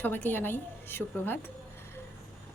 সবাইকে জানাই সুপ্রভাত।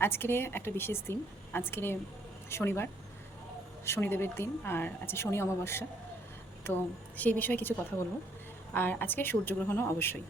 আজকের একটা বিশেষ দিন, আজকের শনিবার, শনিদেবের দিন আর আজকে শনি অমাবস্যা। তো সেই বিষয়ে কিছু কথা বলব। আর আজকে সূর্যগ্রহণও অবশ্যই।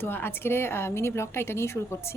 তো আজকের মিনি ব্লগটা এটা নিয়েই শুরু করছি।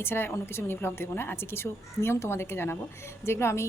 এছাড়া অন্য কিছু মিনি ব্লগ দেবো না। আজকে কিছু নিয়ম তোমাদেরকে জানাব, যেগুলো আমি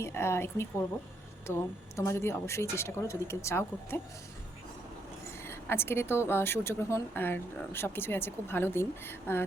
এখনই করব। তো তোমরা যদি অবশ্যই চেষ্টা করো, যদি কেউ চাও করতে আজকের তো সূর্যগ্রহণ আর সব কিছুই আছে, খুব ভালো দিন।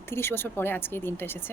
তিরিশ বছর পরে আজকে এই দিনটা এসেছে।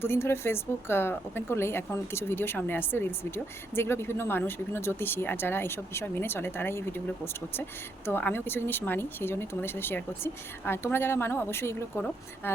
দুদিন ধরে ফেসবুক ওপেন করলেই এখন কিছু ভিডিও সামনে আসছে রিলস ভিডিও যেগুলো বিভিন্ন মানুষ, বিভিন্ন জ্যোতিষী আর যারা এইসব বিষয় মেনে চলে, তারাই এই ভিডিওগুলো পোস্ট করছে। তো আমিও কিছু জিনিস মানি, সেই জন্যই তোমাদের সাথে শেয়ার করছি। আর তোমরা যারা মানো, অবশ্যই এগুলো করো।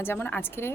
যেমন আজকের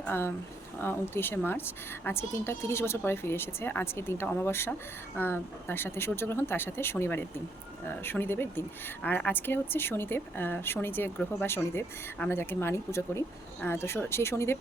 উনত্রিশে মার্চ। আজকে দিনটা তিরিশ বছর পরে ফিরে এসেছে। আজকে দিনটা অমাবস্যা তার সাথে সূর্যগ্রহণ, তার সাথে শনিবারের দিন শনিদেবের দিন। আর আজকে হচ্ছে শনিদেব শনি যে গ্রহ বা শনিদেব, আমরা যাকে মানি পুজো করি তো সেই শনিদেব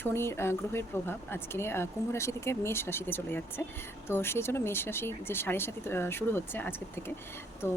শনির গ্রহের প্রভাব আজকে কুম্ভ রাশি থেকে মেষ রাশিতে চলে যাচ্ছে। তো সেই জন্য মেষ রাশি যে সাড়ে সাথে শুরু হচ্ছে আজকের থেকে। তো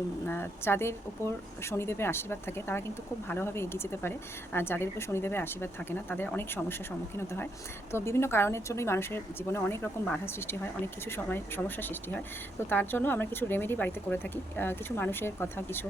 যাদের উপর শনিদেবের আশীর্বাদ থাকে, তারা কিন্তু খুব ভালোভাবে এগিয়ে যেতে পারে। আর যাদের উপর শনিদেবের আশীর্বাদ থাকে না, তাদের অনেক সমস্যার সম্মুখীন হতে হয়। তো বিভিন্ন কারণের জন্যই মানুষের জীবনে অনেক রকম বাধা সৃষ্টি হয়, অনেক কিছু সময়, সমস্যা সৃষ্টি হয়। তো তার জন্য আমরা কিছু রেমেডি বাড়িতে করে থাকি কিছু মানুষের কথা, কিছু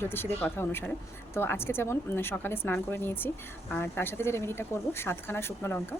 জ্যোতিষীদের কথা অনুসারে। তো আজকে যেমন সকালে স্নান করে নিয়েছি, আর তার সাথে যে রেমেডিটা করব, সাতখানা শুকনো লঙ্কা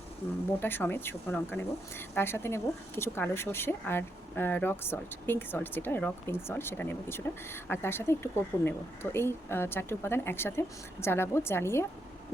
মোটা সমেত শুকনো লঙ্কা নেব। তার সাথে নেব কিছু কালো সর্ষে আর রক সল্ট পিঙ্ক সল্ট যেটা রক পিঙ্ক সল্ট সেটা নেব কিছুটা। আর তার সাথে একটু কর্পূর নেব। তো এই চারটি উপাদান একসাথে জ্বালাবো, জ্বালিয়ে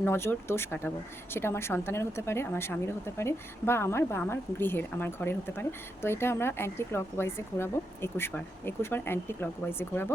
নজর দোষ কাটাবো। সেটা আমার সন্তানের হতে পারে, আমার স্বামীরও হতে পারে বা আমার বা আমার গৃহের, আমার ঘরের হতে পারে। তো এটা আমরা অ্যান্টি ক্লক ওয়াইজে ঘোরাবো একুশ বার। একুশ বার অ্যান্টি ক্লক ওয়াইজে ঘোরাবো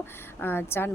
যার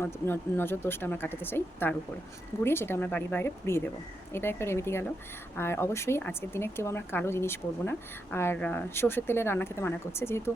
নজর দোষটা আমরা কাটাতে চাই তার উপরে। ঘুরিয়ে সেটা আমরা বাড়ির বাইরে পুড়িয়ে দেবো। এটা একটা রেমেডি গেল। আর অবশ্যই আজকের দিনে কেউ আমরা কালো জিনিস করব না। আর সর্ষের তেলে রান্না খেতে মানা করছে, যেহেতু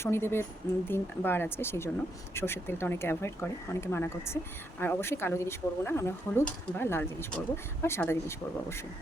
শনিদেবের দিন বার আছে সেই জন্য সর্ষের তেলটা অনেকে অ্যাভয়েড করে, অনেকে মানা করছে। আর অবশ্যই কালো জিনিস করব না, আমরা হলুদ বা লাল জিনিস। করব আর সাদা জিনিস পরবো অবশ্যই।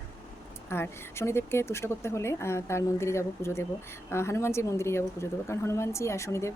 আর শনিদেবকে তুষ্ট করতে হলে তার মন্দিরে যাব, পুজো দেবো। হনুমানজির মন্দিরে যাব, পুজো দেবো। কারণ হনুমানজি আর শনিদেব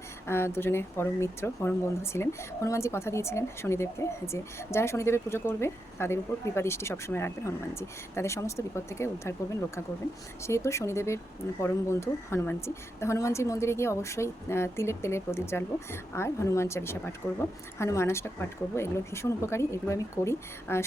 দুজনে পরম মিত্র, পরম বন্ধু ছিলেন। হনুমানজি কথা দিয়েছিলেন শনিদেবকে যে, যারা শনিদেবের পুজো করবে, তাদের উপর কৃপা দৃষ্টি সবসময় রাখবেন হনুমানজি। তাদের সমস্ত বিপদ থেকে উদ্ধার করবেন, রক্ষা করবেন। সেহেতু শনিদেবের পরম বন্ধু হনুমানজি। তো হনুমানজির মন্দিরে গিয়ে অবশ্যই তিলের তেলের প্রদীপ জ্বালবো আর হনুমান চালিসা পাঠ করব। হনুমান আষ্টাক পাঠ করব। এগুলো ভীষণ উপকারী। এগুলো আমি করি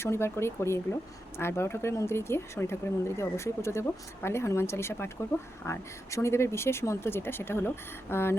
শনিবার করেই করি এগুলো। আর বড় ঠাকুরের মন্দিরে গিয়ে, শনি ঠাকুরের মন্দিরে গিয়ে অবশ্যই পুজো দেবো। পারলে হনুমান চালিসা পাঠ করব। আর শনিদেবের বিশেষ মন্ত্র যেটা, সেটা হলো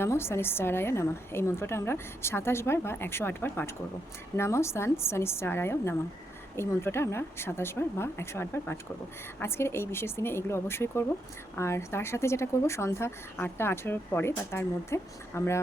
নম শনিশ্চারায় নামা। এই মন্ত্রটা আমরা সাতাশ বার বা একশো আট বার পাঠ করব। নম সান শনিশ্চারায় নামা। এই মন্ত্রটা আমরা সাতাশ বার বা একশো আটবার পাঠ করব। আজকের এই বিশেষ দিনে এগুলো অবশ্যই করব। আর তার সাথে যেটা করব, সন্ধ্যা আটটা আঠেরোর পরে বা তার মধ্যে আমরা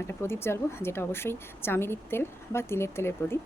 একটা প্রদীপ জ্বালবো যেটা অবশ্যই চামেলির তেল বা তিলের তেলের প্রদীপ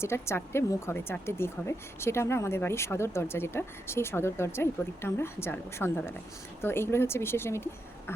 যেটার চারটে মুখ হবে চারটে দিক হবে সেটা আমরা আমাদের বাড়ির সদর দরজা যেটা সেই সদর দরজা এই প্রদীপটা আমরা জ্বালবো সন্ধ্যাবেলায়। তো এইগুলোই হচ্ছে বিশেষ রেমেডি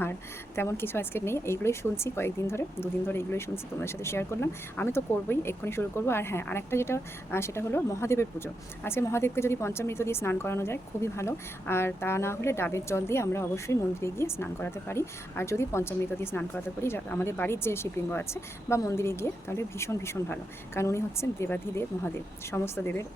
আর তেমন কিছু আজকে নেই এইগুলোই শুনছি কয়েকদিন ধরে দুদিন ধরে এইগুলোই শুনছি তোমাদের সাথে শেয়ার করলাম। আমি তো করবোই এক্ষুনি শুরু করব। আর হ্যাঁ আরেকটা যেটা আহ, সেটা হলো মহাদেবের পুজো। আজকে মহাদেবকে যদি পঞ্চামৃত দিয়ে স্নান করানো যায় খুবই ভালো। আর তা না হলে ডাবের জল দিয়ে আমরা অবশ্যই মন্দিরে গিয়ে স্নান করাতে পারি। আর যদি পঞ্চামৃত দিয়ে স্নান করাতে পারি আমাদের বাড়ির যে শিবলিঙ্গ আছে বা মন্দিরে গিয়ে তাহলে ভীষণ ভীষণ ভালো। কারণ উনি হচ্ছেন দেবাধিদেব মহাদেব, সমস্ত দেবের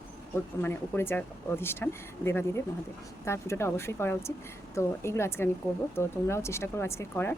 মানে উপরে যা অধিষ্ঠান দেবাদিদেব মহাদেব। তার পুজোটা অবশ্যই করা উচিত। তো এগুলো আজকে আমি করব। তো তোমরাও চেষ্টা করো আজকে করার।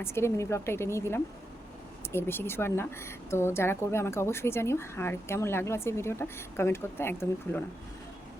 আজকের এই মিনি ব্লগটা এটা নিয়ে দিলাম। এর বেশি কিছু আর না। তো যারা করবে আমাকে অবশ্যই জানিও। আর কেমন লাগল আজকে ভিডিওটা কমেন্ট করতে একদমই ভুলো না।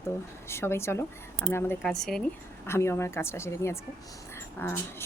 তো সবাই চলো, আমরা আমাদের কাজ সেরে নিই। আমিও আমার কাজটা সেরে নিই আজকে।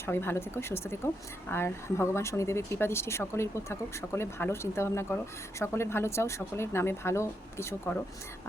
সবাই ভালো থেকো, সুস্থ থেকো। আর ভগবান শনিদেবের কৃপা দৃষ্টি সকলের উপর থাকুক, সকলে ভালো চিন্তাভাবনা করো সকলের ভালো চাও, সকলের নামে ভালো কিছু করো।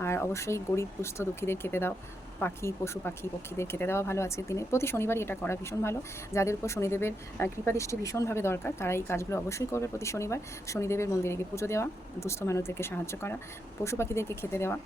আর অবশ্যই গরিব, দুস্থ, দুঃখীদের খেতে দাও, পাখি, পশু পাখি, পক্ষীদের খেতে দেওয়া ভালো আজকের দিনে। প্রতি শনিবারই এটা করা ভীষণ ভালো। যাদের উপর শনিদেবের কৃপাদৃষ্টি ভীষণভাবে দরকার, তারা এই কাজগুলো অবশ্যই করবে প্রতি শনিবার। শনিদেবের মন্দিরে গিয়ে পুজো দেওয়া, দুস্থ মানুষদেরকে সাহায্য করা, পশু পাখিদেরকে খেতে দেওয়া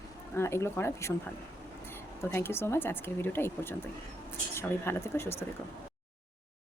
এগুলো করা ভীষণ ভালো। তো থ্যাংক ইউ সো মাচ আজকের ভিডিওটা এই পর্যন্তই। সবাই ভালো থেকো, সুস্থ থেকো।